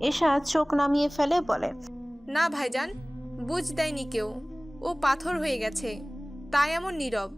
এশা চোখ নামিয়ে ফেলে বলে, না ভাইজান, বুঝ দেয়নি কেউ। ও পাথর হয়ে গেছে। তাই এমন নীরব।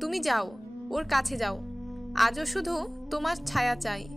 তুমি যাও, ওর কাছে যাও। আজও শুধু তোমার ছায়া চাই।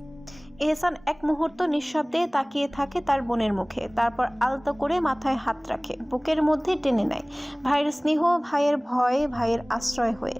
এহসান এক মুহূর্ত নিঃশব্দে তাকিয়ে থাকে তার বোনের মুখে। তারপর আলতো করে মাথায় হাত রাখে, বুকের মধ্যে টেনে নেয়। ভাইয়ের স্নেহ, ভাইয়ের ভয়, ভাইয়ের আশ্রয় হয়ে।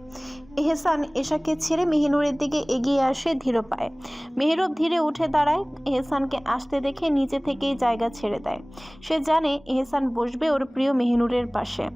এহসান এশাকে ছেড়ে মেহিনুরের দিকে এগিয়ে আসে ধীর পায়। মেহরব ধীরে উঠে দাঁড়ায়, এহসানকে আসতে দেখে নিচে থেকেই জায়গা ছেড়ে দেয়। সে জানে এহসান বসবে ওর প্রিয় মেহিনুরের পাশে।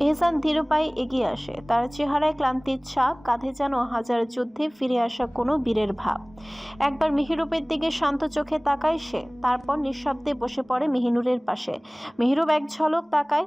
এহসান ধীর পায়ে এগিয়ে আসে। তার চেহারায় ক্লান্তির ছাপ, কাঁধে যেন হাজার যুদ্ধে ফিরে আসা কোনো বীরের ভাব। একবার মেহিরুপের দিকে শান্ত চোখে তাকায় সে। তারপর নিঃশব্দে বসে পড়ে মেহিনুরের পাশে। মেহিরুপ এক ঝলক তাকায়,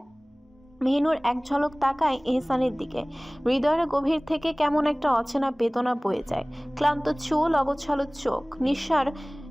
মেহিনুর এক ঝলক তাকায় এহসানের দিকে। হৃদয়ের গভীর থেকে কেমন একটা অচেনা বেদনা বয়ে যায়। ক্লান্ত চুল, অগোছালো চোখ, নিঃসার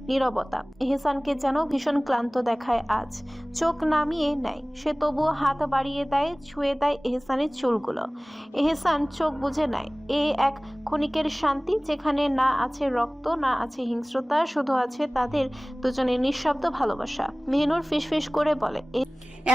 নীরবতা। এহসানকে যেন ভীষণ ক্লান্ত দেখায় আজ। চোখ নামিয়ে নেয়। সে তবুও হাত বাড়িয়ে দেয় ছুঁয়ে দেয় এহসানের চুলগুলো। এহসান চোখ বুঝে নেয় এ এক ক্ষণিকের শান্তি যেখানে না আছে রক্ত না আছে হিংস্রতা শুধু আছে তাদের দুজনের নিঃশব্দ ভালোবাসা। মেহনুর ফিসফিস করে বলে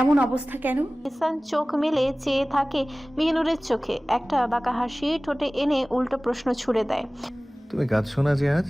এমন অবস্থা কেন? এহসান চোখ মেলে চেয়ে থাকে মেহনুরের চোখে। একটা বাঁকা হাসি ঠোঁটে এনে উল্টো প্রশ্ন ছুড়ে দেয়। তুমি কাঁদছো না যে আজ?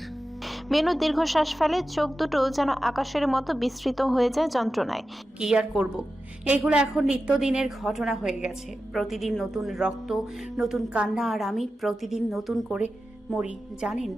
মেনু দীর্ঘশ্বাস ফেলে চোখ দুটো যেন আকাশের মতো বিস্তৃত হয়ে যায় যন্ত্রণায়। কি আর করব? এগুলো এখন নিত্যদিনের ঘটনা হয়ে গেছে। প্রতিদিন নতুন রক্ত নতুন কান্না আর আমি প্রতিদিন নতুন করে মরি জানেন?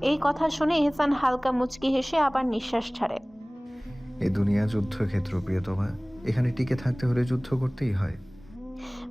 এই কথা শুনে এহসান হালকা মুচকি হেসে আবার নিঃশ্বাস ছাড়ে। এ দুনিয়া যুদ্ধক্ষেত্র প্রিয়তমা। এখানে টিকে থাকতে হলে যুদ্ধ করতেই হয়।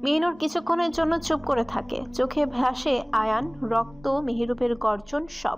মেহনুর কিছুক্ষণের জন্য চুপ করে থাকে। চোখে ভাসে আয়ান, রক্ত, মেহেরুপের গর্জন সব।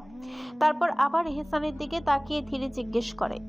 তারপর আবার এহসানের দিকে তাকিয়ে ধীরে জিজ্ঞেস করে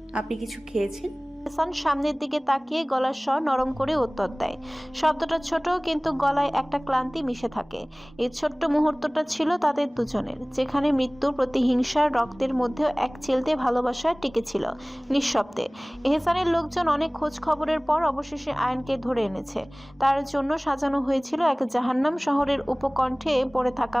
আপনি কিছু খেয়েছেন? এহসান সামনের দিকে তাকিয়ে গলার স্বর নরম করে উত্তর দেয়। শব্দটা ছোট, কিন্তু গলায় একটা ক্লান্তি মিশে থাকে। এই ছোট্ট মুহূর্তটা ছিল তাদের দুজনের, যেখানে মৃত্যুর প্রতি হিংসার রক্তের মধ্যেও এক চিলতে ভালোবাসা টিকেছিল, নিঃশব্দে। এহসানের লোকজন অনেক খোঁজ খবরের পর অবশেষে আয়নকে ধরে এনেছে। তার জন্য সাজানো হয়েছিল এক জাহান্নাম শহরের উপকণ্ঠে পড়ে থাকা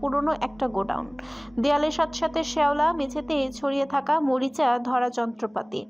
পুরনো একটা গোডাউন। দেয়ালের সাথে সাথে শ্যাওলা, মেঝেতে ছড়িয়ে থাকা মরিচা, ধরা যন্ত্রপাতি।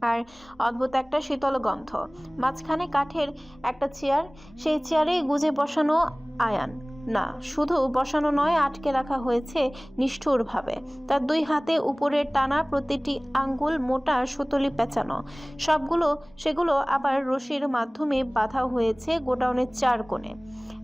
আর অদ্ভুত একটা শীতল গন্ধ। মাঝখানে কাঠের একটা চেয়ার, সেই চেয়ারে গুজে বসানো আয়ান। না, শুধু বসানো নয়, আটকে রাখা হয়েছে নিষ্ঠুরভাবে। তার দুই হাতে উপরের টানা প্রতিটি আঙ্গুল মোটা, সুতলি পেঁচানো। সবগুলো, সেগুলো আবার রশির মাধ্যমে বাঁধা হয়েছে গোডাউনের চার কোণে।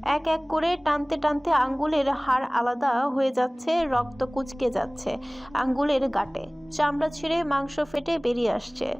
এক এক করে টানতে টানতে আঙ্গুলের হাড় আলাদা হয়ে যাচ্ছে, রক্ত কুচকে যাচ্ছে আঙ্গুলের গাটে। চামড়া ছিঁড়ে মাংস ফেটে বেরিয়ে আসছে।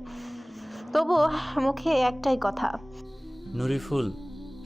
তবু মুখে একটাই কথা। নুরিফুল,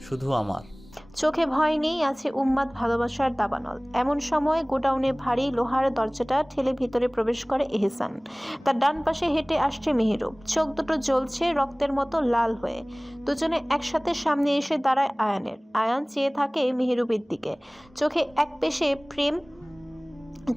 শুধু আমার। চোখে ভয় নেই আছে উম্মাদ ভালোবাসার দাবানল। এমন সময় গোডাউনে ভারী লোহার দরজাটা ঠেলে ভিতরে প্রবেশ করে এহসান। তার ডান পাশে হেঁটে আসছে মেহেরুব। চোখ দুটো জ্বলছে রক্তের মতো লাল হয়ে। দুজনে একসাথে সামনে এসে দাঁড়ায় আয়ানের। আয়ান চেয়ে থাকে মেহেরুবের দিকে। চোখে এক পেশে প্রেম,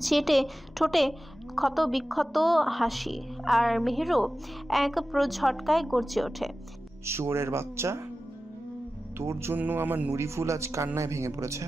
চেটে, ঠোঁটে ক্ষত বিক্ষত হাসি। আর মেহেরুব এক ঝটকায় গর্জে ওঠে। শুয়োরের বাচ্চা তোর জন্য আমার নুরি ফুল আজ কান্নায় ভেঙে পড়েছে।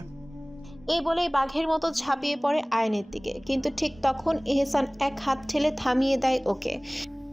এই বলেই বাঘের মতো ঝাঁপিয়ে পড়ে আয়নের দিকে। কিন্তু ঠিক তখন এহসান এক হাত ঠেলে থামিয়ে দেয় ওকে।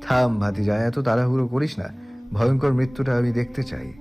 থাম ভাতিজা এত তাড়াহুড়ো করিস না। ভয়ঙ্কর মৃত্যুটা আমি দেখতে চাই।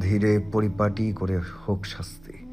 ধীরে পরিপাটি করে হোক শাস্তি।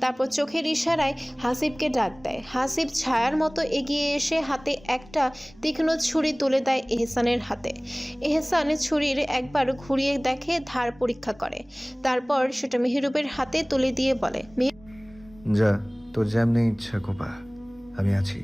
তারপর চোখের ইশারায় হাসিবকে ডাক দেয়। হাসিব ছায়ার মতো এগিয়ে এসে হাতে একটা তীক্ষ্ণ ছুরি তুলে দেয় এহসানের হাতে। এহসান ছুরির একবার ঘুরিয়ে দেখে ধার পরীক্ষা করে। তারপর সেটা মেহরুবের হাতে তুলে দিয়ে বলে যা, তোর যেমনি ইচ্ছা কোপা আমি আছি।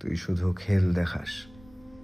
তুই শুধু খেল দেখাস।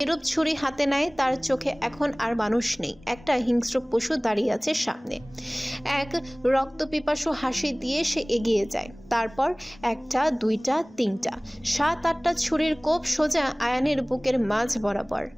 মেহরুব ছুরি হাতে নেয়, তার চোখে এখন আর মানুষ নেই। একটা হিংস্র পশু দাঁড়িয়ে আছে সামনে। এক রক্তপিপাসু হাসি দিয়ে সে এগিয়ে যায়। তারপর একটা, দুইটা, তিনটা। সাত, আটটা ছুরির কোপ সোজা আয়ানের বুকের মাঝ বরাবর।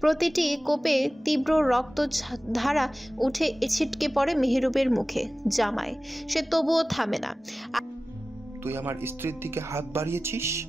প্রতিটি কোপে তীব্র রক্ত ধারা উঠে ছিটকে পড়ে মেহেরুবের মুখে। জামায়, সে তবুও থামে না। তুই আমার স্ত্রীর দিকে হাত বাড়িয়েছিস?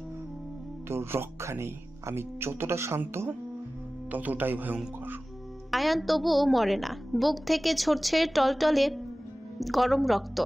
তোর রক্ষা নেই। আমি যতটা শান্ত ততটাই ভয়ঙ্কর। আয়ান তবুও মরে না। বুক থেকে ছড়ছে টলটলে গরম রক্ত।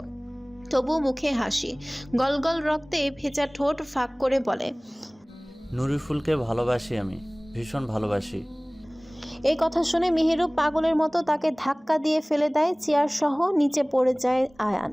তবুও মুখে হাসি। গলগল রক্তে ভেজা ঠোঁট ফাঁক করে বলে নুরিফুলকে ভালোবাসি আমি ভীষণ ভালোবাসি। এই কথা শুনে মেহেরুব পাগলের মতো তাকে ধাক্কা দিয়ে ফেলে দেয়, চেয়ার সহ নিচে পড়ে যায় আয়ান।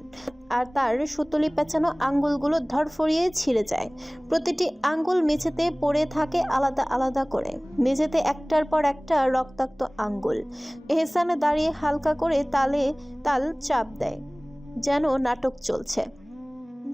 আর তার সুতলি পেঁচানো আঙ্গুলগুলো ধরফরিয়ে ছিঁড়ে যায়। প্রতিটি আঙ্গুল মেঝেতে পড়ে থাকে আলাদা আলাদা করে। মেঝেতে একটার পর একটা রক্তাক্ত আঙ্গুল। এহসান দাঁড়িয়ে হালকা করে তালে তাল চাপ দেয়, যেন নাটক চলছে।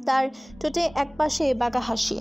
তার ঠোঁটে একপাশে বাঁকা হাসি।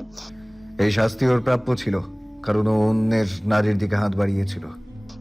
এই শাস্তি ওর প্রাপ্য ছিল, কারণ ও অন্যের নারীর দিকে হাত বাড়িয়েছিল।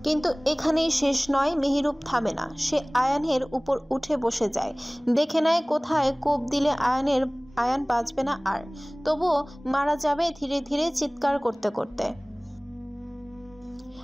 কিন্তু এখানেই শেষ নয়, মেহিরূপ থামে না। সে আয়ানের উপর উঠে বসে যায়। দেখে নেয় কোথায় কোপ দিলে আয়ানের, আয়ান বাঁচবে না আর। তবুও মারা যাবে ধীরে ধীরে চিৎকার করতে করতে।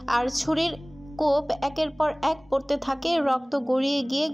আর ছুরির কোপ একের পর এক পড়তে থাকে, রক্ত গড়িয়ে গিয়ে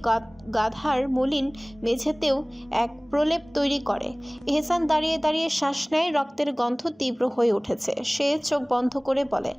গাধার মলিন মেঝেতেও এক প্রলেপ তৈরি করে। এহসান দাঁড়িয়ে দাঁড়িয়ে শ্বাস নেয়, রক্তের গন্ধ তীব্র হয়ে উঠেছে। সে চোখ বন্ধ করে বলে,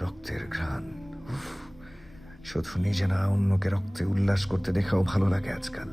রক্তের ঘ্রাণ। শুধু নিজে না অন্যকে রক্তে উল্লাস করতে দেখাও ভালো লাগে আজকাল।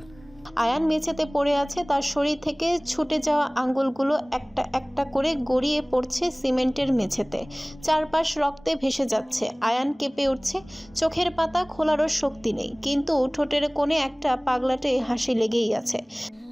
আয়ান মেঝেতে পড়ে আছে তার শরীর থেকে ছুটে যাওয়া আঙ্গুলগুলো একটা একটা করে গড়িয়ে পড়ছে সিমেন্টের মেঝেতে। চারপাশ রক্তে ভেসে যাচ্ছে আয়ান কেঁপে উঠছে চোখের পাতা খোলারও শক্তি নেই কিন্তু ঠোঁটের কোণে একটা পাগলাটে হাসি লেগেই আছে।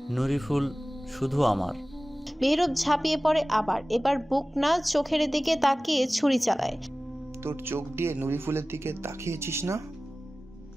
নুরিফুল শুধু আমার। মেহরুব ঝাঁপিয়ে পড়ে আবার এবার বুক না চোখের দিকে তাকিয়ে ছুরি চালায়। তোর চোখ দিয়ে নুরি ফুলের দিকে তাকিয়েছিস না?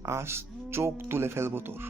আজ চোখ তুলে ফেলব তোর।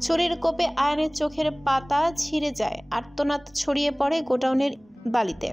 ছুরির কোপে আয়নের চোখের পাতা ছিঁড়ে যায়। আর্তনাদ ছড়িয়ে পড়ে গোডাউনের বালিতে।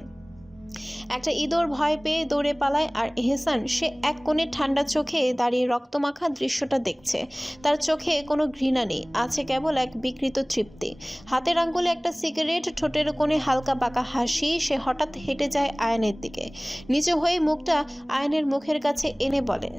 একটা ইঁদুর ভয় পেয়ে দৌড়ে পালায় আর এহসান, সে এক কোণে ঠান্ডা চোখে দাঁড়িয়ে রক্তমাখা দৃশ্যটা দেখছে। তার চোখে কোনো ঘৃণা নেই, আছে কেবল এক বিকৃত তৃপ্তি। হাতের আঙ্গুলে একটা সিগারেট, ঠোঁটের কোণে হালকা বাঁকা হাসি, সে হঠাৎ হেঁটে যায় আয়নের দিকে। নিচু হয়ে মুখটা আয়নের মুখের কাছে এনে বলে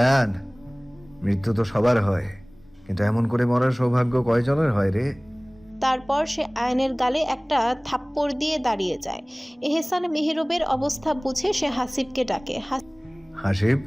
আয়ান, মৃত্যু তো সবার হয়, কিন্তু এমন করে মরার সৌভাগ্য কয়জনের হয় রে? তারপর সে আয়নের গালে একটা থাপ্পড় দিয়ে দাঁড়িয়ে যায়। এহসান মেহরুবের অবস্থা বুঝে সে হাসিবকে ডাকে। হাসিব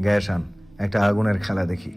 গ্যাস আন একটা আগুনের খেলা দেখি।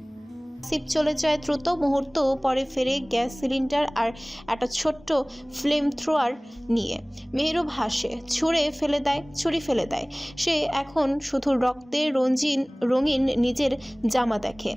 হাসিব চলে যায় দ্রুত মুহূর্ত পরে ফেরে গ্যাস সিলিন্ডার আর একটা ছোট্ট ফ্লেম থ্রোয়ার নিয়ে। মেহরুব হাসে ছুঁড়ে ফেলে দেয় ছুরি ফেলে দেয়। সে এখন শুধু রক্তে রঞ্জিন রঙিন নিজের জামা দেখে।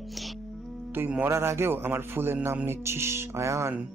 তুই মরার আগেও আমার ফুলের নাম নিচ্ছিস আয়ান।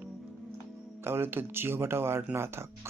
তাহলে তোর জিহবাটাও আর না থাক।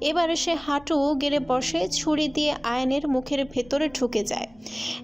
এবারে সে হাঁটু গেড়ে বসে ছুরি দিয়ে আয়নের মুখের ভেতরে ঢুকে যায়।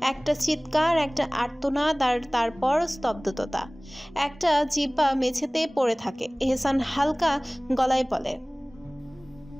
একটা চিৎকার একটা আর্তনাদ আর তারপর স্তব্ধতা। একটা জিব্বা মেঝেতে পড়ে থাকে। এহসান হালকা গলায় বলে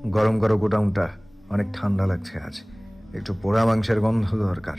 গরম করো গোডাউনটা অনেক ঠান্ডা লাগছে আজ। একটু পোড়া মাংসের গন্ধ দরকার।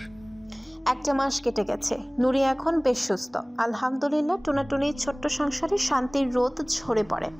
একটা মাস কেটে গেছে। নুরি এখন বেশ সুস্থ। আলহামদুলিল্লাহ, টুনাটুনির ছোট্ট সংসারে শান্তির রোদ ঝরে পড়ে।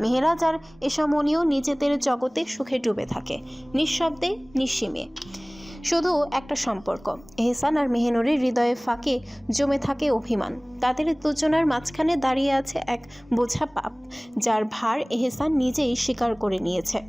মেহেরাজ আর এসামনিও নিজেদের জগতে সুখে ডুবে থাকে। নিঃশব্দে নিঃসীমে। শুধু একটা সম্পর্ক। এহসান আর মেহেনুরের হৃদয়ে ফাঁকে জমে থাকে অভিমান। তাদের দুজনার মাঝখানে দাঁড়িয়ে আছে এক বোঝা পাপ, যার ভার এহসান নিজেই স্বীকার করে নিয়েছে।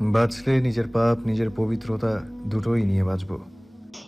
বাঁচলে নিজের পাপ, নিজের পবিত্রতা দুটোই নিয়ে বাঁচবো।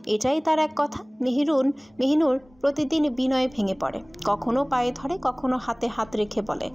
এটাই তার এক কথা। মেহিরুন মেহিনুর প্রতিদিন বিনয়ে ভেঙে পড়ে। কখনো পায়ে ধরে কখনো হাতে হাত রেখে বলে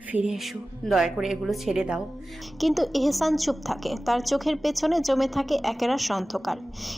ফিরে এসো দয়া করে এগুলো ছেড়ে দাও। কিন্তু এহসান চুপ থাকে। তার চোখের পেছনে জমে থাকে একেরা অন্ধকার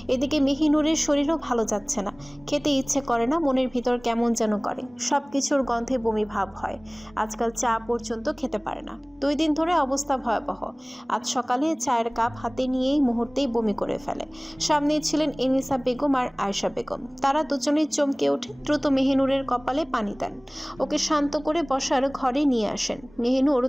এদিকে মেহিনুরের শরীরও ভালো যাচ্ছে না। খেতে ইচ্ছে করে না মনের ভিতর কেমন যেন করে। সব কিছুর গন্ধে বমি ভাব হয়। আজকাল চা পর্যন্ত খেতে পারে না। দুই দিন ধরে অবস্থা ভয়াবহ। আজ সকালে চায়ের কাপ হাতে নিয়েই মুহূর্তেই বমি করে ফেলে। সামনে ছিলেন এনিসা বেগম আর আয়শা বেগম। তারা দুজনেই চমকে ওঠে দ্রুত মেহেনুরের কপালে পানি দেন। ওকে শান্ত করে বসার ঘরে নিয়ে আসেন। মেহেনুর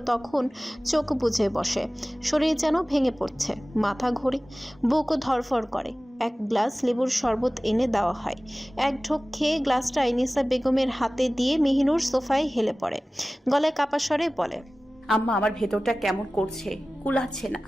তখন চোখ বুঝে বসে। শরীর যেন ভেঙে পড়ছে। মাথা ঘোরে। বুকও ধরফর করে। এক গ্লাস লেবুর শরবত এনে দেওয়া হয়। এক ঢোক খেয়ে গ্লাসটা ইনিসা বেগমের হাতে দিয়ে মেহিনুর সোফায় হেলে পড়ে। গলায় কাপা স্বরে বলে আম্মা আমার ভেতরটা কেমন করছে? কুলাচ্ছে না।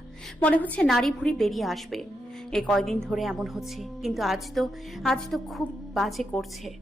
মনে হচ্ছে নারী ভুড়ি বেরিয়ে আসবে। এ কয়দিন ধরে এমন হচ্ছে কিন্তু আজ তো আজ তো খুব বাজে করছে।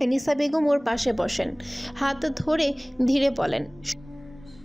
এনিসা বেগম ওর পাশে বসেন। হাত ধরে ধীরে বলেন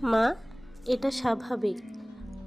মা এটা স্বাভাবিক।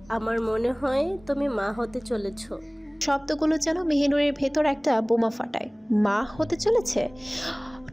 আমার মনে হয় তুমি মা হতে চলেছ। শব্দগুলো যেন মেহিনুরের ভেতর একটা বোমা ফাটায়। মা হতে চলেছে?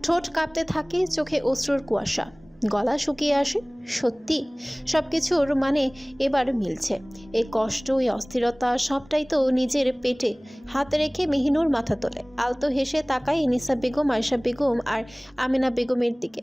ঠোঁট কাঁপতে থাকে চোখে অশ্রুর কুয়াশা। গলা শুকিয়ে আসে। সত্যি সব কিছুর মানে এবার মিলছে। এই কষ্ট এই অস্থিরতা সবটাই তো নিজের পেটে। হাত রেখে মেহিনুর মাথা তোলে। আলতো হেসে তাকায় ইনিসা বেগম আয়শা বেগম আর আমিনা বেগমের দিকে।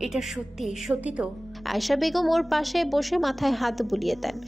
এটা সত্যি সত্যি তো। আয়শা বেগম ওর পাশে বসে মাথায় হাত বুলিয়ে দেন।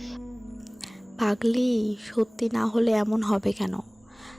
পাগলি সত্যি না হলে এমন হবে কেন?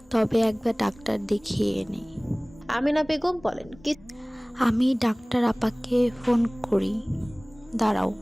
তবে একবার ডাক্তার দেখিয়ে নেই আমিনা বেগম বলেন "কি- আমি ডাক্তার আপাকে ফোন করি। দাঁড়াও।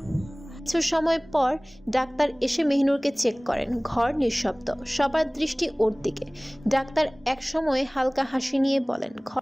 কিছু সময় পর ডাক্তার এসে মেহিনুরকে চেক করেন। ঘর নিঃশব্দ। সবার দৃষ্টি ওর দিকে। ডাক্তার এক সময় হালকা হাসি নিয়ে বলেন ঘর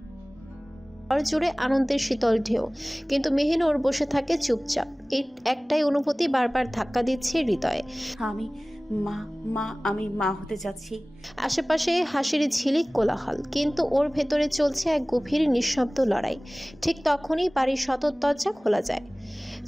ঘর জুড়ে আনন্দের শীতল ঢেউ। কিন্তু মেহিনুর বসে থাকে চুপচাপ। এই একটাই অনুভূতি বারবার ধাক্কা দিচ্ছে হৃদয়ে। আমি মা মা, আমি মা হতে যাচ্ছি। আশেপাশে হাসির ঝিলিক কোলাহল, কিন্তু ওর ভেতরে চলছে এক গভীর নিঃশব্দ লড়াই। ঠিক তখনই বাড়ির সতর দরজা খোলা যায়।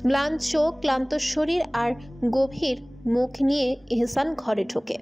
ম্লান চোখ, ক্লান্ত শরীর আর গভীর মুখ নিয়ে এহসান ঘরে ঢোকে।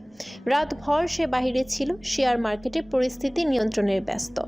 রাত ভর সে বাইরে ছিল, শেয়ার মার্কেটে পরিস্থিতি নিয়ন্ত্রণের ব্যস্ত।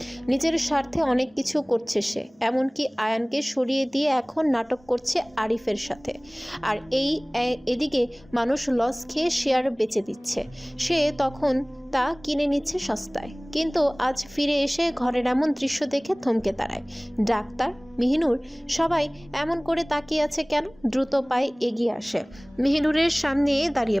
নিজের স্বার্থে অনেক কিছু করছে সে, এমনকি আয়ানকে সরিয়ে দিয়ে এখন নাটক করছে আরিফের সাথে। আর এই এদিকে মানুষ লস খেয়ে শেয়ার বেচে দিচ্ছে। সে তখন তা কিনে নিচ্ছে সস্তায়। কিন্তু আজ ফিরে এসে ঘরের এমন দৃশ্য দেখে থমকে দাঁড়ায়। ডাক্তার মিহিনুর সবাই এমন করে তাকিয়ে আছে কেন? দ্রুত পায়ে এগিয়ে আসে। মিহিনুরের সামনে দাঁড়িয়ে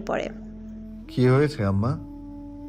পড়ে। কি হয়েছে আম্মা?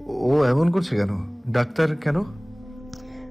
ও এমন করছে কেন? ডাক্তার কেন?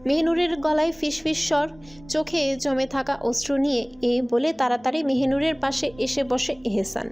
মেহনুরের গলায় ফিসফিস স্বর চোখে জমে থাকা অশ্রু নিয়ে এ বলে তাড়াতাড়ি মেহেনুরের পাশে এসে বসে এহসান।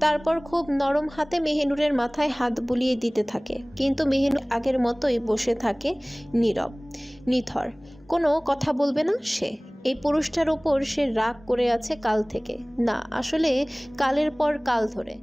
তারপর খুব নরম হাতে মেহেনুরের মাথায় হাত বুলিয়ে দিতে থাকে। কিন্তু মেহেনুর আগের মতোই বসে থাকে নীরব নিথর। কোনো কথা বলবে না সে। এই পুরুষটার ওপর সে রাগ করে আছে কাল থেকে। না, আসলে কালের পর কাল ধরে।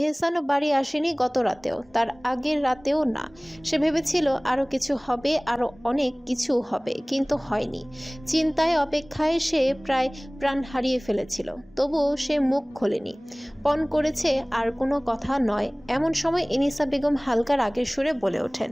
এহসানও বাড়ি আসেনি গত রাতেও, তার আগের রাতেও না। সে ভেবেছিল আরও কিছু হবে আরও অনেক কিছু হবে, কিন্তু হয়নি। চিন্তায় অপেক্ষায় সে প্রায় প্রাণ হারিয়ে ফেলেছিল তবুও সে মুখ খোলেনি। পণ করেছে আর কোনো কথা নয়, এমন সময় এনিসা বেগম হালকা রাগের সুরে বলে ওঠেন,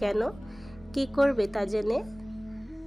কেন? কি করবে তা জেনে?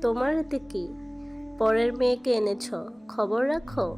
তোমার এতে কি? পরের মেয়েকে এনেছ খবর রাখো?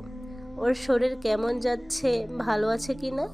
ওর শরীর কেমন যাচ্ছে ভালো আছে কি না?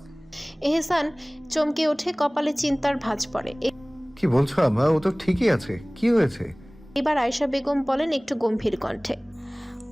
এহসান চমকে ওঠে কপালে চিন্তার ভাঁজ পড়ে। এ- কি বলছো আম্মা? ও তো ঠিকই আছে। কি হয়েছে? এবার আয়শা বেগম বলেন একটু গম্ভীর কণ্ঠে।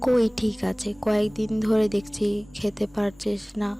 কই ঠিক আছে কয়েকদিন ধরে দেখছি খেতে পারছিস না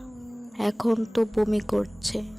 এখন তো বমি করছে।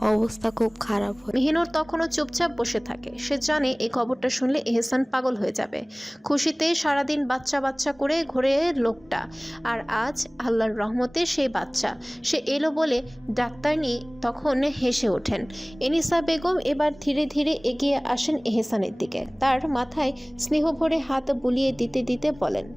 অবস্থা খুব খারাপ হয়ে। মেহিনুর তখনও চুপচাপ বসে থাকে। সে জানে এই খবরটা শুনলে এহসান পাগল হয়ে যাবে। খুশিতে সারাদিন বাচ্চা বাচ্চা করে ঘুরে লোকটা। আর আজ আল্লাহর রহমতে সেই বাচ্চা। সে এলো বলে ডাক্তারনি তখন হেসে ওঠেন। এনিসা বেগম এবার ধীরে ধীরে এগিয়ে আসেন এহসানের দিকে। তার মাথায় স্নেহ ভরে হাত বুলিয়ে দিতে দিতে বলেন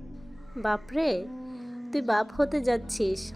বাপরে তুই বাপ হতে যাচ্ছিস।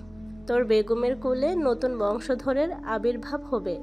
তোর বেগমের কোলে নতুন বংশধরের আবির্ভাব হবে।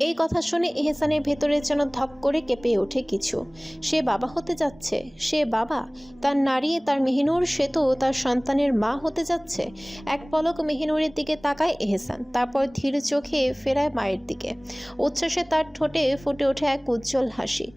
এই কথা শুনে এহসানের ভেতরে যেন ধপ করে কেঁপে ওঠে কিছু। সে বাবা হতে যাচ্ছে? সে বাবা? তার নারী তার মেহিনুর সে তো তার সন্তানের মা হতে যাচ্ছে? এক পলক মেহিনুরের দিকে তাকায় এহসান তারপর ধীর চোখে ফেরায় মায়ের দিকে। উচ্ছ্বাসে তার ঠোঁটে ফুটে ওঠে এক উজ্জ্বল হাসি।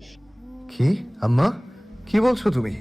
কি? আম্মা? কি বলছো তুমি?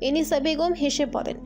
এনিসা বেগম হেসে বলেন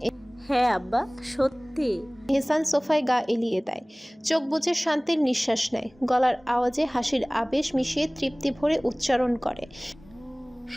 হ্যাঁ আব্বা সত্যি। এহসান সোফায় গা এলিয়ে দেয়। চোখ বুজে শান্তির নিঃশ্বাস নেয়। গলার আওয়াজে হাসির আবেশ মিশিয়ে তৃপ্তি ভরে উচ্চারণ করে।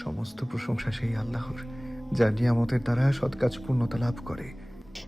সমস্ত প্রশংসা সেই আল্লাহর যা নিয়ামতের দ্বারা সৎ কাজ পূর্ণতা লাভ করে।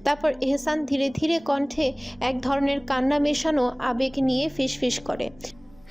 তারপর এহসান ধীরে ধীরে কণ্ঠে এক ধরনের কান্না মেশানো আবেগ নিয়ে ফিসফিস করে।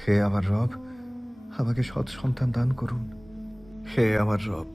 হে আমার রব আমাকে সৎ সন্তান দান করুন। হে আমার রব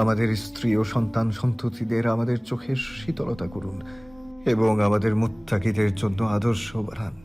আমাদের স্ত্রী ও সন্তান সন্ততিদের আমাদের চোখের শীতলতা করুন। এবং আমাদের মুত্তাকিদের জন্য আদর্শ বানান।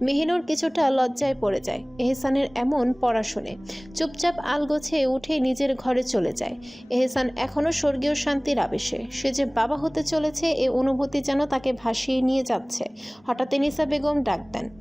মেহিনুর কিছুটা লজ্জায় পড়ে যায় এহসানের এমন পড়া শুনে। চুপচাপ আলগোছে উঠে নিজের ঘরে চলে যায়। এহসান এখনও স্বর্গীয় শান্তির আবেশে। সে যে বাবা হতে চলেছে এ অনুভূতি যেন তাকে ভাসিয়ে নিয়ে যাচ্ছে। হঠাৎ এনিসা বেগম ডাক দেন।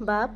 বাপ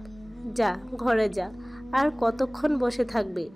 যা ঘরে যা। আর কতক্ষণ বসে থাকবে?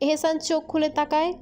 এহসান চোখ খুলে তাকায়।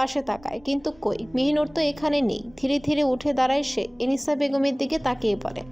পাশে তাকায় কিন্তু কই? মেহিনুর তো এখানে নেই। ধীরে ধীরে উঠে দাঁড়ায় সে। এনিসা বেগমের দিকে তাকিয়ে বলে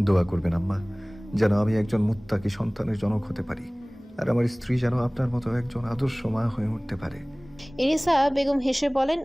দোয়া করবেন আম্মা যেন আমি একজন মুত্তাকি সন্তানের জনক হতে পারি আর আমার স্ত্রী যেন আপনার মতো একজন আদর্শ মা হয়ে উঠতে পারে। এনিসা বেগম হেসে বলেন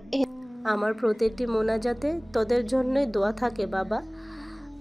আমার প্রতিটি মোনাজাতে তোদের জন্যই দোয়া থাকে বাবা।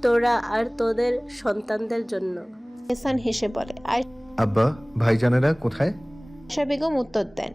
তোরা আর তোদের সন্তানদের জন্য। এহসান হেসে বলে আব্বা ভাইজানেরা কোথায়? আয়শা বেগম উত্তর দেন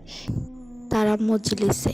তারা মজলিসে।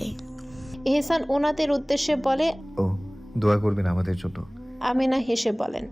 এহসান ওনাদের উদ্দেশ্যে বলে ও দোয়া করবেন আমাদের জন্য। আমেনা হেসে বলেন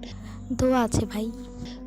দোয়া আছে ভাই।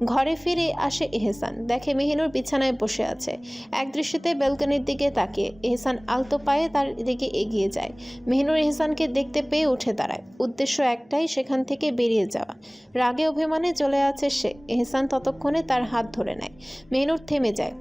ঘরে ফিরে আসে এহসান। দেখে মেহিনুর বিছানায় বসে আছে। এক দৃষ্টিতে ব্যালকনির দিকে তাকিয়ে এহসান আলতো পায়ে তার দিকে এগিয়ে যায়। মেহিনুর এহসানকে দেখতে পেয়ে উঠে দাঁড়ায়। উদ্দেশ্য একটাই সেখান থেকে বেরিয়ে যাওয়া। রাগে অভিমানে চলে আছে সে। এহসান ততক্ষণে তার হাত ধরে নেয়। মেহিনুর থেমে যায়।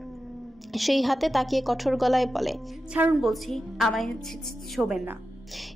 সেই হাতে তাকিয়ে কঠোর গলায় বলে ছাড়ুন বলছি আমায় ছি- ছোবেন না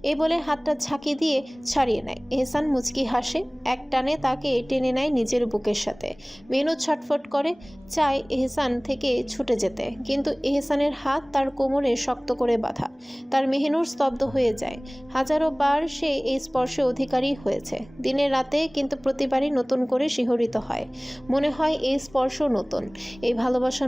এ বলে হাতটা ঝাঁকি দিয়ে ছাড়িয়ে নেয়। এহসান মুচকি হাসে। এক টানে তাকে টেনে নেয় নিজের বুকের সাথে। মেনু ছটফট করে, চায় এহসান থেকে ছুটে যেতে। কিন্তু এহসানের হাত তার কোমরে শক্ত করে বাঁধা। তার মেহনুর স্তব্ধ হয়ে যায়। হাজারো বার সে এই স্পর্শে অধিকারী হয়েছে। দিনে রাতে কিন্তু প্রতিবারই নতুন করে শিহরিত হয়। মনে হয় এই স্পর্শ নতুন, এই ভালোবাসা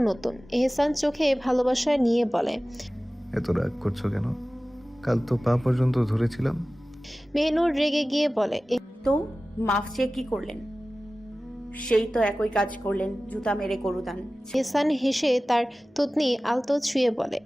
নতুন। এহসান চোখে ভালোবাসা নিয়ে বলে, এত রাগ করছ কেন? কাল তো পা পর্যন্ত ধরেছিলাম। মেহনুর রেগে গিয়ে বলে তো মাফ চেয়ে কি করলেন? সেই তো একই কাজ করলেন জুতা মেরে করুদান। হেসান হেসে তার থুতনি আলতো ছুঁয়ে বলে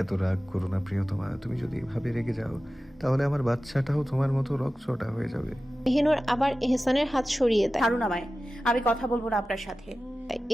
এত রাগ করো না প্রিয়তমা তুমি যদি এভাবে রেগে যাও তাহলে আমার বাচ্চাটাও তোমার মতো রকচটা হয়ে যাবে। মেহিনুর আবার এহসানের হাত সরিয়ে দেয়। ছাড়ুন আমায় আমি কথা বলব না আপনার সাথে।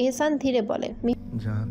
এহসান ধীরে বলে জান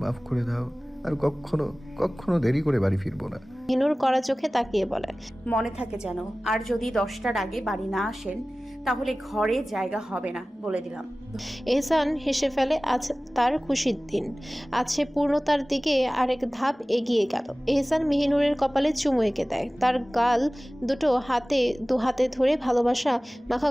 মাফ করে দাও আর কখনো কখনো দেরি করে বাড়ি ফিরবো না। মেহিনুর কড়া চোখে তাকিয়ে বলে মনে থাকে যেন আর যদি দশটার আগে বাড়ি না আসেন তাহলে ঘরে জায়গা হবে না বলে দিলাম। এহসান হেসে ফেলে আজ তার খুশির দিন। আজ সে পূর্ণতার দিকে আরেক ধাপ এগিয়ে গেল। এহসান মেহিনুরের কপালে চুমু এঁকে দেয়। তার গাল দুটো হাতে দু হাতে ধরে ভালোবাসা মাখা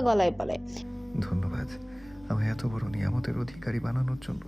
গলায় বলে ধন্যবাদ। আমায় এত বড় নিয়ামতের অধিকারী বানানোর জন্য।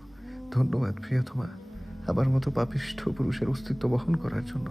ধন্যবাদ প্রিয়তমা। আমার মতো পাপিষ্ঠ পুরুষের অস্তিত্ব বহন করার জন্য।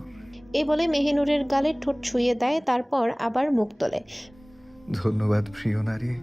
এ বলে মেহিনুরের গালে ঠোঁট ছুঁয়ে দেয় তারপর আবার মুখ তোলে। ধন্যবাদ প্রিয় নারী।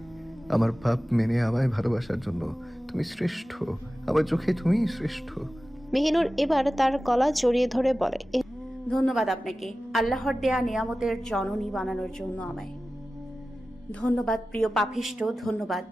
আমার পাপ মেনে আমায় ভালোবাসার জন্য তুমি শ্রেষ্ঠ। আমার চোখে তুমি শ্রেষ্ঠ। মেহিনুর এবার তার গলা জড়িয়ে ধরে বলে ধন্যবাদ আপনাকে। আল্লাহর দেয়া নিয়ামতের জননী বানানোর জন্য আমায়। ধন্যবাদ প্রিয় পাপিষ্ট ধন্যবাদ।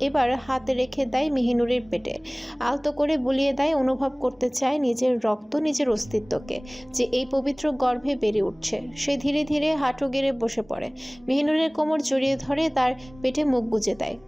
এবার হাত রেখে দেয় মেহিনুরের পেটে। আলতো করে বুলিয়ে দেয় অনুভব করতে চায় নিজের রক্ত নিজের অস্তিত্বকে যে এই পবিত্র গর্ভে বেড়ে উঠছে। সে ধীরে ধীরে হাঁটু গেড়ে বসে পড়ে। মেহিনুরের কোমর জড়িয়ে ধরে তার পেটে মুখ গুজে দেয়।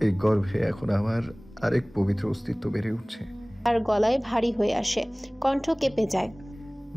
এই গর্ভে এখন আমার আরেক পবিত্র অস্তিত্ব বেড়ে উঠছে। তার গলায় ভারী হয়ে আসে কণ্ঠ কেঁপে যায়।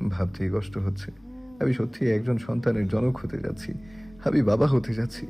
ভাবতেই কষ্ট হচ্ছে। আমি সত্যি একজন সন্তানের জনক হতে যাচ্ছি। আমি বাবা হতে যাচ্ছি।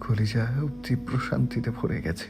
কলিজা তীব্র শান্তিতে ভরে গেছে।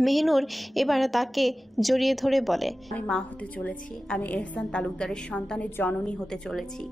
মেহিনুর এবার তাকে জড়িয়ে ধরে বলে আমি মা হতে চলেছি। আমি এহসান তালুকদারের সন্তানের জননী হতে চলেছি।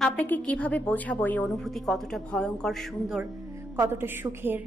আপনাকে কীভাবে বোঝাবো এই অনুভূতি কতটা ভয়ঙ্কর সুন্দর কতটা সুখের?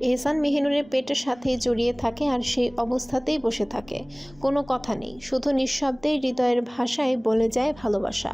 এহসান মেহিনুরের পেটের সাথে জড়িয়ে থাকে আর সেই অবস্থাতেই বসে থাকে। কোনো কথা নেই শুধু নিঃশব্দে হৃদয়ের ভাষায় বলে যায় ভালোবাসা।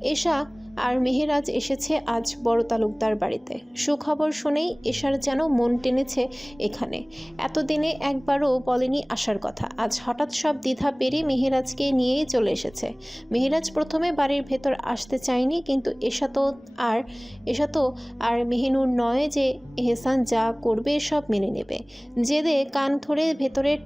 এশা আর মেহেরাজ এসেছে আজ বড় তালুকদার বাড়িতে। সুখবর শুনেই এশার যেন মন টেনেছে এখানে। এতদিনে একবারও বলেনি আসার কথা। আজ হঠাৎ সব দ্বিধা পেরিয়ে মেহেরাজকে নিয়েই চলে এসেছে। মেহেরাজ প্রথমে বাড়ির ভেতর আসতে চায়নি, কিন্তু এশা তো আর, এশা তো আর মেহিনুর নয় যে এহসান যা করবে সব মেনে নেবে। জেদে কান ধরে ভেতরে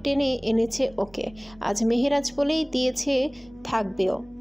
টেনে এনেছে ওকে। আজ মেহেরাজ বলেই দিয়েছে থাকবেও।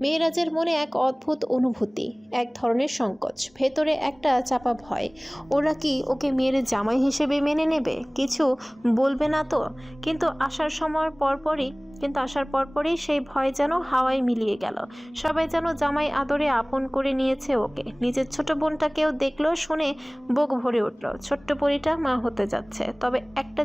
মেয়েরাজের মনে এক অদ্ভুত অনুভূতি, এক ধরনের সংকোচ। ভেতরে একটা চাপা ভয়। ওরা কি ওকে মেয়ের জামাই হিসেবে মেনে নেবে? কিছু বলবে না তো? কিন্তু আসার সময় পরপরই কিন্তু আসার পরপরই সেই ভয় যেন হাওয়ায় মিলিয়ে গেল। সবাই যেন জামাই আদরে আপন করে নিয়েছে ওকে। নিজের ছোট বোনটাকেও দেখল, শুনে বুক ভরে উঠল, ছোট্ট পরিটা মা হতে যাচ্ছে। তবে একটা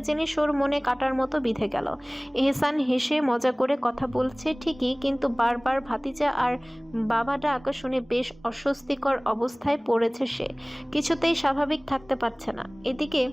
জিনিস ওর মনে কাটার মতো বিধে গেল। এহসান হেসে মজা করে কথা বলছে ঠিকই, কিন্তু বারবার ভাতিজা আর বাবা ডাক শুনে বেশ অস্বস্তিকর অবস্থায় পড়েছে সে। কিছুতেই স্বাভাবিক থাকতে পারছে না। এদিকে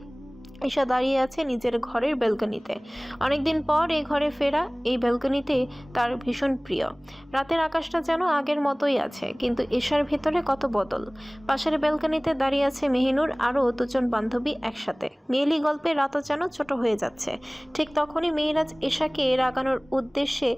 ঈশা দাঁড়িয়ে আছে নিজের ঘরের ব্যালকনিতে। অনেকদিন পর এই ঘরে ফেরা, এই ব্যালকনিতে তার ভীষণ প্রিয়। রাতের আকাশটা যেন আগের মতোই আছে, কিন্তু এশার ভেতরে কত বদল। পাশের ব্যালকনিতে দাঁড়িয়ে আছে মেহিনুর আরও দুজন বান্ধবী একসাথে। মেয়েলি গল্পে রাতও যেন ছোট হয়ে যাচ্ছে। ঠিক তখনই মেয়েরাজ এশাকে রাগানোর উদ্দেশ্যে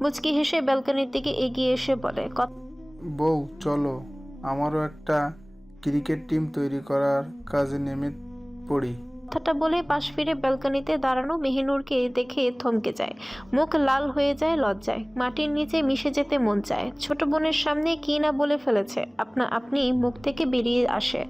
মুচকি হেসে ব্যালকনির দিকে এগিয়ে এসে বলে, "কত বউ, চলো। আমারও একটা ক্রিকেট টিম তৈরি করার কাজে নেমে পড়ি। কথাটা বলে পাশ ফিরে ব্যালকনিতে দাঁড়ানো মেহিনুরকে দেখে থমকে যায়। মুখ লাল হয়ে যায় লজ্জায়। মাটির নিচে মিশে যেতে মন চায়। ছোট বোনের সামনে কি না বলে ফেলেছে। আপনা, আপনি মুখ থেকে বেরিয়ে আসে।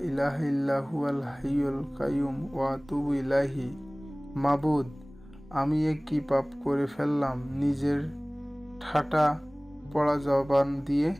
ইলাহা মাবুদ, আমি কি পাপ করে ফেললাম? নিজের ঠাটা পড়া জবান দিয়ে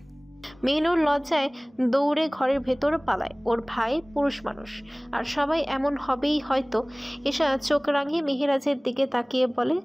মেহিনুর লজ্জায় দৌড়ে ঘরের ভেতর পালায়। ওর ভাই পুরুষ মানুষ। আর সবাই এমন হবেই হয়তো। এসা চোখ রাঙিয়ে মেহেরাজের দিকে তাকিয়ে বলে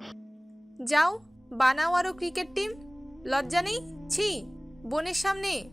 যাও বানাও আরও ক্রিকেট টিম। লজ্জা নেই? ছি বোনের সামনে।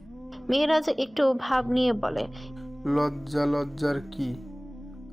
মেহেরাজ একটু ভাব নিয়ে বলে লজ্জা লজ্জার কি?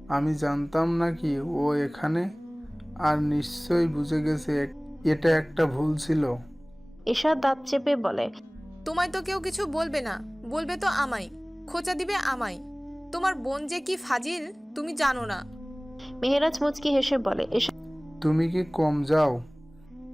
আমি জানতাম না কি ও এখানে? আর নিশ্চয়ই বুঝে গেছে এটা একটা ভুল ছিল। এসা দাঁত চেপে বলে তোমায় তো কেউ কিছু বলবে না বলবে তো আমায় খোঁচা দিবে আমায়। তোমার বোন যে কি ফাজিল তুমি জানো না। মেহেরাজ মুচকি হেসে বলে এসা তুমি কি কম যাও?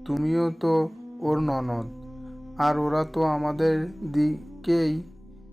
তুমিও তো ওর ননদ আর ওরা তো আমাদের দিকেই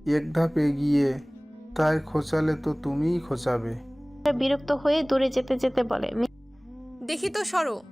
এক ধাপ এগিয়ে তাই খোঁচালে তো তুমিই খোঁচাবে। বিরক্ত হয়ে দূরে যেতে যেতে বলে দেখি তো সরো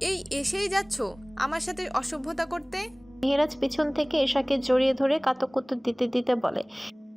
এই এসেই যাচ্ছ আমার সাথে অসভ্যতা করতে? মেহেরাজ পিছন থেকে এশাকে জড়িয়ে ধরে কাতকুতু দিতে দিতে বলে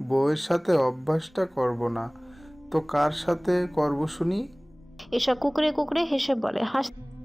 বউয়ের সাথে অভ্যাসটা করব না। তো কার সাথে করব শুনি? এশা কুকরে কুকরে হেসে বলে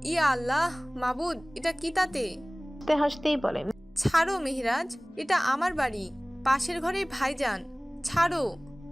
ইয়া আল্লাহ মাবুদ এটা কি তাতে? হাসতে হাসতেই বলে ছাড়ো মেহরাজ এটা আমার বাড়ি পাশের ঘরে ভাইজান ছাড়ো।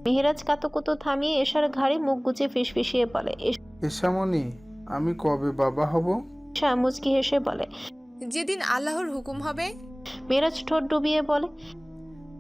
মেহেরাজ কাতকুতু থামিয়ে এশার ঘাড়ে মুখ গুজে ফিসফিসিয়ে বলে এসামনি আমি কবে বাবা হব? এশা মুচকি হেসে বলে যেদিন আল্লাহর হুকুম হবে। মেহেরাজ ঠোঁট ডুবিয়ে বলে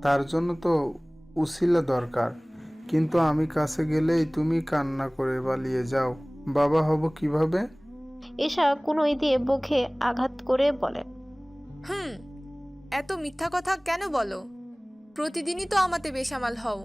তার জন্য তো উসিলা দরকার কিন্তু আমি কাছে গেলেই তুমি কান্না করে পালিয়ে যাও। বাবা হব কীভাবে? এশা কোনোই দিয়ে বুকে আঘাত করে বলে হুম এত মিথ্যা কথা কেন বলো? প্রতিদিনই তো আমাতে বেসামাল হও।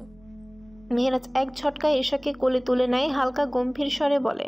মেহেরাজ এক ঝটকায় এশাকে কোলে তুলে নেয় হালকা গম্ভীর স্বরে বলে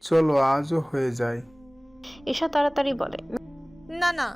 চলো আজও হয়ে যায়। এশা তাড়াতাড়ি বলে না না।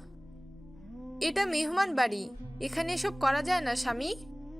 এটা মেহমান বাড়ি। এখানে এসব করা যায় না স্বামী।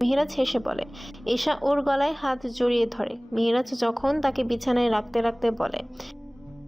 মেহেরাজ হেসে বলে। এশা ওর গলায় হাত জড়িয়ে ধরে। মেহেরাজ যখন তাকে বিছানায় রাখতে রাখতে বলে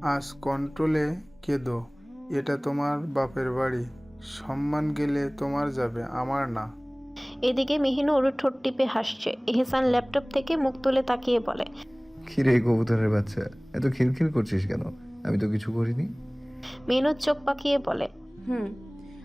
আজ কন্ট্রোলে কেঁদো। এটা তোমার বাপের বাড়ি। সম্মান গেলে তোমার যাবে আমার না। এদিকে মেহিনুর ঠোঁট টিপে হাসছে। এহসান ল্যাপটপ থেকে মুখ তুলে তাকিয়ে বলে কিরে কবুতরের বাচ্চা এত খিলখিল করছিস কেন? আমি তো কিছু করিনি। মেহনুর চোখ পাকিয়ে বলে হুম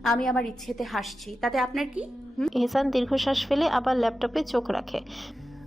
আমি আমার ইচ্ছেতে হাসছি। তাতে আপনার কি? হুম? এহসান দীর্ঘশ্বাস ফেলে আবার ল্যাপটপে চোখ রাখে।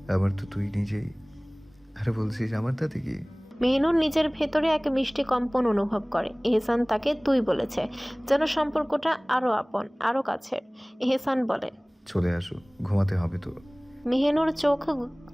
আবার তো তুই নিজেই। আরে বলছিস আমার তাতে কি? মেহনুর নিজের ভেতরে এক মিষ্টি কম্পন অনুভব করে। এহসান তাকে তুই বলেছে যেন সম্পর্কটা আরও আপন আরও কাছের। এহসান বলে চলে আসো ঘুমাতে হবে তো। মেহেনুর চোখ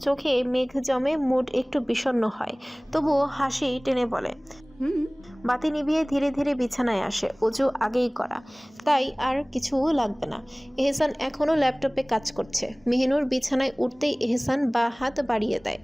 চোখে মেঘ জমে মুড একটু বিষণ্ণ হয় তবুও হাসি টেনে বলে হুম। বাতি নিভিয়ে ধীরে ধীরে বিছানায় আসে অজু আগেই করা তাই আর কিছু লাগবে না। এহসান এখনও ল্যাপটপে কাজ করছে। মেহেনুর বিছানায় উঠতেই এহসান বা হাত বাড়িয়ে দেয়।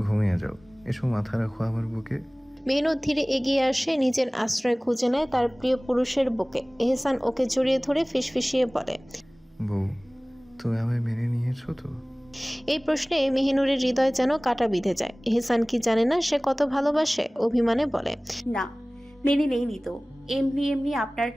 ঘুমিয়ে যাও এসো মাথা রাখো আমার বুকে। মেহনুর ধীরে এগিয়ে আসে নিজের আশ্রয় খুঁজে নেয় তার প্রিয় পুরুষের বুকে। এহসান ওকে জড়িয়ে ধরে ফিসফিসিয়ে বলে বউ তুমি আমায় মেনে নিয়েছো তো? এই প্রশ্নে মেহিনুরের হৃদয় যেন কাটা বিঁধে যায়। এহসান কি জানে না সে কত ভালোবাসে অভিমানে বলে। না মেনে নেইনি তো। এমনি এমনি আপনার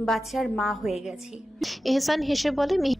বাচ্চার মা হয়ে গেছি। এহসান হেসে বলে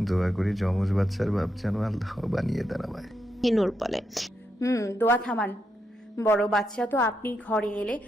দোয়া করি যমজ বাচ্চার বাপ যেন আল্লাহ বানিয়ে দেন আমায়। মেহিনুর বলে। হুম দোয়া থামান। বড় বাচ্চা তো আপনি ঘরে এলে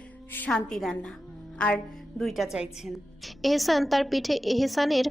শান্তি দেন না। আর দুইটা চাইছেন। এহসান তার পিঠে এহসানের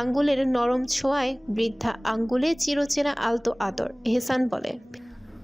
আঙ্গুলের নরম ছোঁয়ায় বৃদ্ধা আঙ্গুলে চিরচেনা আলতো আদর এহসান বলে।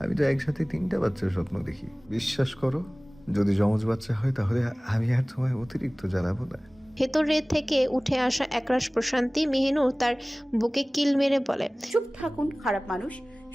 আমি তো একসাথে তিনটা বাচ্চার স্বপ্ন দেখি। বিশ্বাস করো যদি যমজ বাচ্চা হয় তাহলে আমি আর তোমায় অতিরিক্ত জ্বালাবো না। ভেতরে থেকে উঠে আসা একরাশ প্রশান্তি মেহিনুর তার বুকে কিল মেরে বলে চুপ থাকুন খারাপ মানুষ।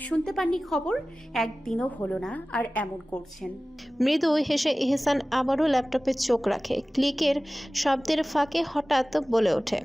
শুনতে পাননি খবর? একদিনও হলো না আর এমন করছেন। মৃদু হেসে এহসান আবারও ল্যাপটপে চোখ রাখে। ক্লিকের শব্দের ফাঁকে হঠাৎ বলে ওঠে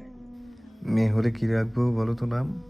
মেয়ে হলে কি রাখব বলো তো নাম?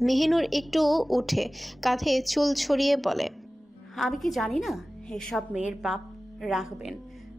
মেহিনুর একটু উঠে কাঁধে চুল ছড়িয়ে বলে আমি কি জানি না এসব মেয়ের বাপ রাখবেন।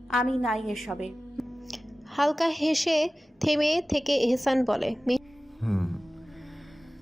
আমি নাই এসবে। হালকা হেসে থেমে থেকে এহসান বলে হুম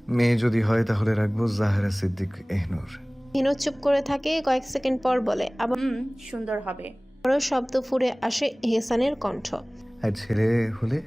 মেয়ে যদি হয় তাহলে রাখব জাহারা সিদ্দিক এহনুর। মেহনুর চুপ করে থাকে কয়েক সেকেন্ড পর বলে হুম সুন্দর হবে। আবারও শব্দ ফুরে আসে এহসানের কণ্ঠ। আর ছেলে হলে?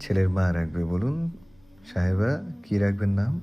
ছেলের মা রাখবে বলুন। সাহেবা কি রাখবেন নাম?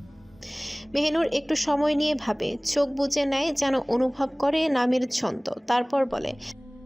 মেহনুর একটু সময় নিয়ে ভাবে চোখ বুজে নেয় যেন অনুভব করে নামের ছন্দ। তারপর বলে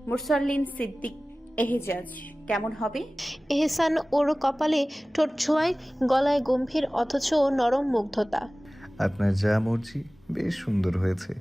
মুরসাল্লিন সিদ্দিক এহেজাজ কেমন হবে? এহসান ওর কপালে ঠোঁট ছোঁয়ায় গলায় গম্ভীর অথচ নরম মুগ্ধতা। আপনার যা মর্জি বেশ সুন্দর হয়েছে।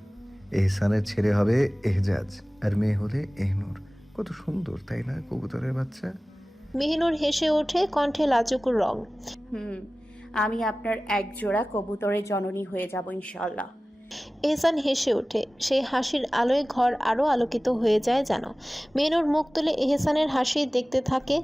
এহসানের ছেলে হবে এহজাজ আর মেয়ে হলে এহনুর। কত সুন্দর তাই না কবুতরের বাচ্চা? মেহনুর হেসে ওঠে কণ্ঠে লাজুক রং। হুম, আমি আপনার এক জোড়া কবুতরের জননী হয়ে যাব ইনশাল্লাহ এহসান হেসে ওঠে। সেই হাসির আলোয় ঘর আরও আলোকিত হয়ে যায় যেন। মেনুর মুখ তুলে এহসানের হাসি দেখতে থাকে।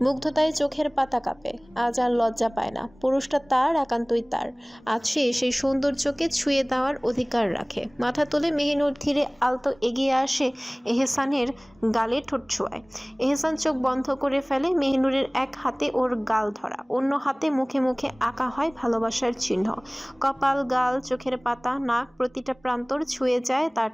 মুগ্ধতায় চোখের পাতা কাঁপে। আজ আর লজ্জা পায় না। পুরুষটা তার, একান্তই তার। আজ সে সেই সৌন্দর্যকে ছুঁয়ে দেওয়ার অধিকার রাখে। মাথা তুলে মেহিনুর ধীরে আলতো এগিয়ে আসে এহসানের গালে ঠোঁট ছোঁয়ায়। এহসান চোখ বন্ধ করে ফেলে মেহিনুরের এক হাতে ওর গাল ধরা। অন্য হাতে মুখে মুখে আঁকা হয় ভালোবাসার চিহ্ন। কপাল, গাল, চোখের পাতা, নাক প্রতিটা প্রান্তর ছুঁয়ে যায় তার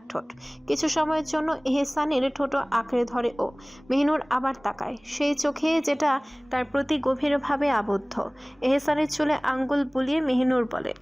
ঠোঁট। কিছু সময়ের জন্য এহসানের ঠোঁটো আঁকড়ে ধরে ও। মেহনুর আবার তাকায়। সেই চোখে যেটা তার প্রতি গভীরভাবে আবদ্ধ। এহসানের চুলে আঙ্গুল বুলিয়ে মেহনুর বলে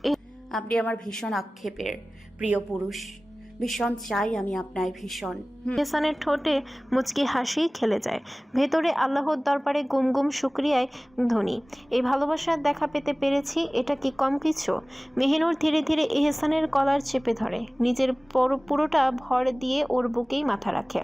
আপনি আমার ভীষণ আক্ষেপের, প্রিয় পুরুষ। ভীষণ চাই আমি আপনায় ভীষণ। হুম। এহসানের ঠোঁটে মুচকি হাসি খেলে যায়। ভেতরে আল্লাহর দরবারে গুম গুম শুক্রিয়ায় ধনী। এই ভালোবাসার দেখা পেতে পেরেছি এটা কি কম কিছু? মেহিনুর ধীরে ধীরে এহসানের কলার চেপে ধরে। নিজের পর- পুরোটা ভর দিয়ে ওর বুকেই মাথা রাখে।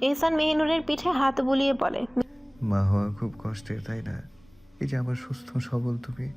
এহসান মেহিনুরের পিঠে হাত বুলিয়ে বলে মা হওয়া খুব কষ্টের তাই না? এই যে আমার সুস্থ সবল তুমি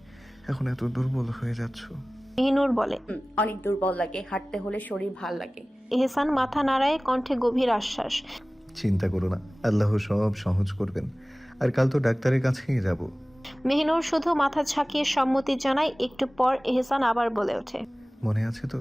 এখন এত দুর্বল হয়ে যাচ্ছ। মেহিনুর বলে। অনেক দুর্বল লাগে হাঁটতে হলে শরীর ভালো লাগে। এহসান মাথা নাড়ায় কণ্ঠে গভীর আশ্বাস। চিন্তা করো না আল্লাহ সব সহজ করবেন। আর কাল তো ডাক্তারের কাছেই যাব। মেহিনুর শুধু মাথা ঝাঁকিয়ে সম্মতি জানায় একটু পর এহসান আবার বলে ওঠে। মনে আছে তো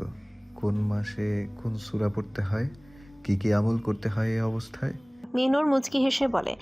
কোন মাসে কোন সূরা পড়তে হয় কি কি আমল করতে হয় এই অবস্থায়? মেহিনুর মুচকি হেসে বলে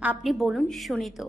আপনি বলুন শুনি তো।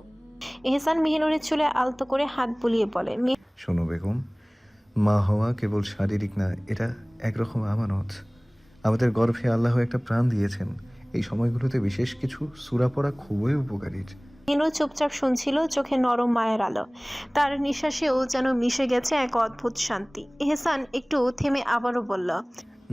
এহসান মেহিনুরের চুলে আলতো করে হাত বুলিয়ে বলে শোনো বেগম মা হওয়া কেবল শারীরিক না এটা একরকম আমানত। আমাদের গর্ভে আল্লাহ একটা প্রাণ দিয়েছেন। এই সময়গুলোতে বিশেষ কিছু সুরা পড়া খুবই উপকারী মেহিনুর চুপচাপ শুনছিল চোখে নরম মায়ের আলো। তার নিঃশ্বাসেও যেন মিশে গেছে এক অদ্ভুত শান্তি। এহসান একটু থেমে আবারও বলল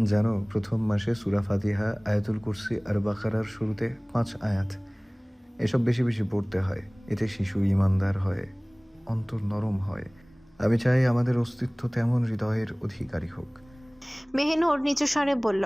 জানো প্রথম মাসে সুরা ফাতিহা আয়াতুল কুরসি আর বাকারার শুরুতে পাঁচ আয়াত। এসব বেশি বেশি পড়তে হয়। এতে শিশু ইমানদার হয় অন্তর নরম হয়। আমি চাই আমাদের অস্তিত্ব তেমন হৃদয়ের অধিকারী হোক। মেহিনুর নিচু স্বরে বলল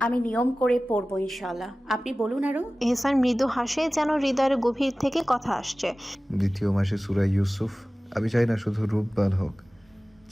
আমি নিয়ম করে পড়ব ইনশাল্লাহ আপনি বলুন আরও। এহসান মৃদু হাসে যেন হৃদয়ের গভীর থেকে কথা আসছে। দ্বিতীয় মাসে সুরা ইউসুফ। আমি চাই না শুধু রূপবান হোক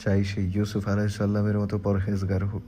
চাই সেই ইউসুফ আলাহিসাল্লামের মতো পরহেজগার হোক।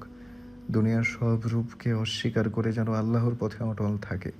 দুনিয়ার সব রূপকে অস্বীকার করে যেন আল্লাহর পথে অটল থাকে।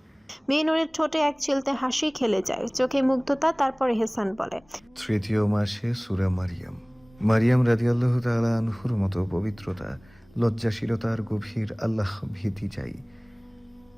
মেহিনুরের ঠোঁটে এক চিলতে হাসি খেলে যায় চোখে মুগ্ধতা তারপর এহসান বলে তৃতীয় মাসে সুরা মারিয়াম। মারিয়াম রাদিয়াল্লাহু তাআলা আনহুর মতো পবিত্রতা লজ্জাশীলতা আর গভীর আল্লাহ ভীতি চাই।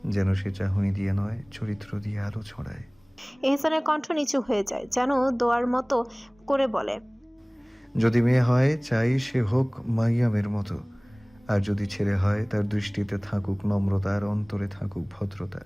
যেন সে চাহনি দিয়ে নয় চরিত্র দিয়ে আলো ছড়ায়। এহসানের কণ্ঠ নিচু হয়ে যায় যেন দোয়ার মতো করে বলে। যদি মেয়ে হয় চাই সে হোক মারিয়ামের মতো। আর যদি ছেলে হয় তার দৃষ্টিতে থাকুক নম্রতা আর অন্তরে থাকুক ভদ্রতা।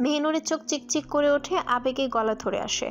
মেহিনুরের চোখ চিকচিক করে ওঠে আবেগে গলা ধরে আসে।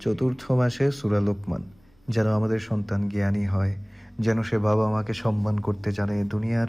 চতুর্থ মাসে সুরা লোকমান। যেন আমাদের সন্তান জ্ঞানী হয়, যেন সে বাবা মাকে সম্মান করতে জানে, দুনিয়ার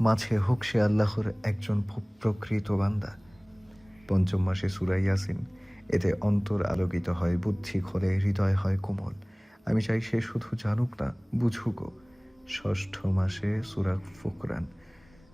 মাঝে হোক সে আল্লাহর একজন প্রকৃত বান্দা। পঞ্চম মাসে সুরা ইয়াসিন, এতে অন্তর আলোকিত হয়, বুদ্ধি খোলে, হৃদয় হয় কোমল। আমি চাই সে শুধু জানুক না বুঝুকও ষষ্ঠ মাসে সুরা ফুকরান,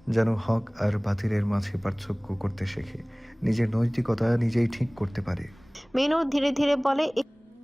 যেন হক আর বাতিলের মাঝে পার্থক্য করতে শেখে। নিজের নৈতিকতা নিজেই ঠিক করতে পারে। মেনুর ধীরে ধীরে বলে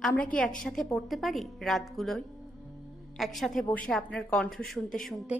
আমরা কি একসাথে পড়তে পারি রাতগুলোয়? একসাথে বসে আপনার কণ্ঠ শুনতে শুনতে?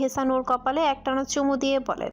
হেসানুর কপালে একটানা চুমু দিয়ে বলে